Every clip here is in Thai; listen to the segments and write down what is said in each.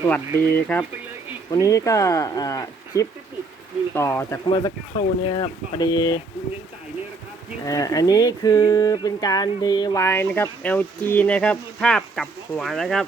สวัสดีครับ วันนี้ก็คลิปต่อจากเมื่อสักครู่นี้ครับพอดีอันนี้คือเป็นการ DIY นะครับ LG นะครับ ภาพกับหัวนะครับ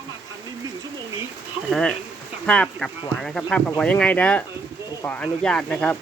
ฮะภาพกับหัวนะครับ ภาพกับหัวยังไงเด้อขออนุญาตนะครับ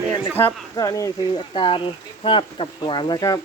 เนี่ยนะครับก็นี่คืออาการภาพกับหัวนะครับ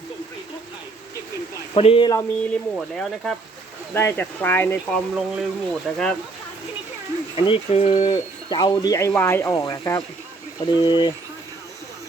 พอดีเรามีรีโมทแล้วนะครับ ได้จากไฟล์ในคอมลงรีโมทนะครับ อันนี้คือจะเอา DIY ออกนะครับพอดี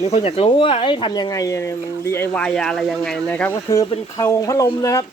มีคนอยากรู้ว่าเอ้ทำยังไงมัน DIY อะไรยังไงนะครับ ก็คือเป็นโครงพัดลมนะครับ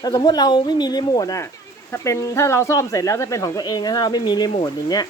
ถ้าสมมติเราไม่มีรีโมทอะ ถ้าเป็นถ้าเราซ่อมเสร็จแล้วถ้าเป็นของตัวเองนะถ้าเราไม่มีรีโมทอย่างเงี้ย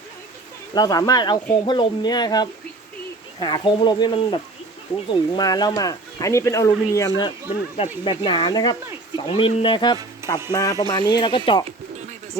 เราสามารถเอาโครงพัดลมเนี้ยครับ หาโครงพัดลมนี่มันแบบ สูงมาแล้วมา อันนี้เป็นอลูมิเนียมนะเป็นแบบแบบหนานะครับสองมิลนะครับ ตัดมาประมาณนี้แล้วก็เจาะ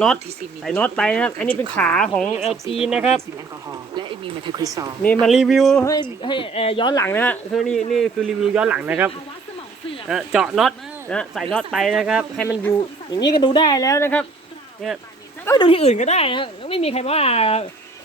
น็อตใส่น็อตไปนะครับ อันนี้เป็นขาของ LG นะครับแลกอฮอล์และมีเมทาคริซอลนี่มารีวิวให้ให้เอ่อย้อนหลังนะฮะคือนี่นี่คือรีวิวย้อนหลังนะครับเจาะน็อตนะใส่น็อตไปนะครับ ให้มันอยู่อย่างนี้ก็ดูได้แล้วนะครับเนี่ยก็ดูที่อื่นก็ได้นะไม่มีใครว่า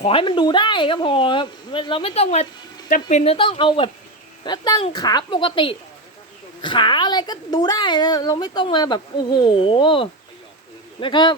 ขอให้มันดูได้ก็พอครับเราไม่ต้องมาจำเป็นจะต้องเอาแบบ ตั้งขาปกติ ขาอะไรก็ดูได้นะ เราไม่ต้องมาแบบโอ้โห นะครับ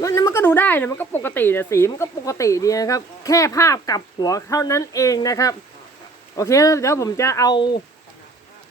มันมันก็ดูได้นะมันก็ปกตินะสีมันก็ปกติดีนะครับ แค่ภาพกับหัวเท่านั้นเองนะครับ โอเคแล้วเดี๋ยวผมจะเอา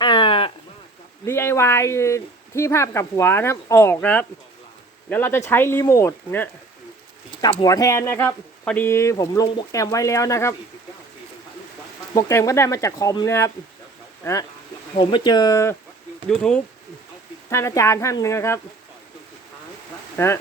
อ่า DIY ที่ภาพกับหัวนะครับออกนะครับเดี๋ยวเราจะใช้รีโมทเนี่ยกับหัวแทนนะครับ พอดีผมลงโปรแกรมไว้แล้วนะครับ โปรแกรมก็ได้มาจากคอมนะครับนะผมไปเจอ YouTube ท่านอาจารย์ท่านหนึ่งนะครับนะ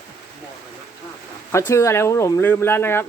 เขาชื่ออะไรผมลืมแล้วนะครับ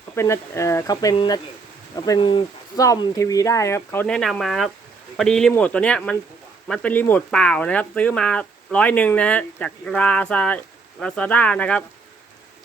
เขาเป็นเออเขาเป็นเขาเป็นซ่อมทีวีได้ครับเขาแนะนำมาครับพอดีรีโมทตัวเนี้ยมันมันเป็นรีโมทเปล่านะครับ ซื้อมาร้อยหนึ่งนะฮะจากราซาลาซาด้านะครับ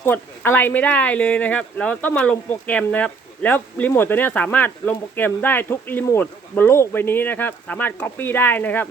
กดอะไรไม่ได้เลยนะครับ เราต้องมาลงโปรแกรมนะครับ แล้วรีโมทตัวนี้สามารถลงโปรแกรมได้ทุกรีโมทบนโลกใบนี้นะครับ สามารถก๊อปปี้ได้นะครับ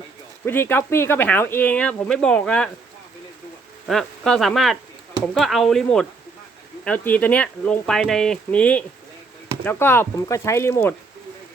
วิธีก๊อปปี้ก็ไปหาเองนะครับผมไม่บอกนะนะก็สามารถผมก็เอารีโมท LG ตัวเนี้ยลงไปในนี้ แล้วก็ผมก็ใช้รีโมท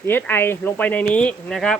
DSi ลงไปในนี้นะครับ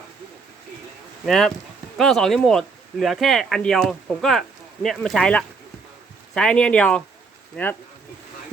นะครับ ก็สองรีโมทเหลือแค่อันเดียว ผมก็เนี่ยมาใช้ละ ใช้อันนี้อันเดียว นะครับ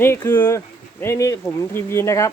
นี่คือนี่นี่ผมทีวีนะครับ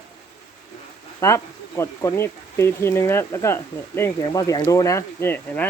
ปั๊บกดกดนี่ตีทีนึงนะแล้วก็เนี่ยเร่งเสียงเบาเสียงดูนะนี่เห็นไหม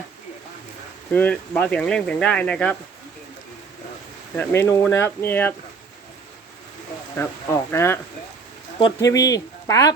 คือเบาเสียงเร่งเสียงได้นะครับเนี่ยเมนูนะครับนี่ครับครับออกนะฮะกดทีวีปั๊บ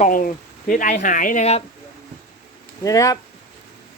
กล่องพีไอหายนะครับนี่นะครับ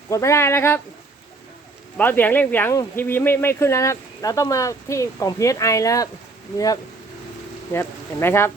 กดไม่ได้นะครับ เบาเสียงเล็กเสียงทีวีไม่ไม่ขึ้นแล้วครับ เราต้องมาที่กล่อง PSI แล้วครับนี่ครับนี่ครับเห็นไหมครับ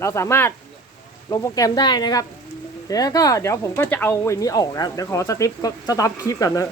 เราสามารถลงโปรแกรมได้นะครับ เดี๋ยวก็เดี๋ยวผมก็จะเอาไอ้นี้ออกนะครับเดี๋ยวขอสติปก็สต็อปคลิปก่อนนะ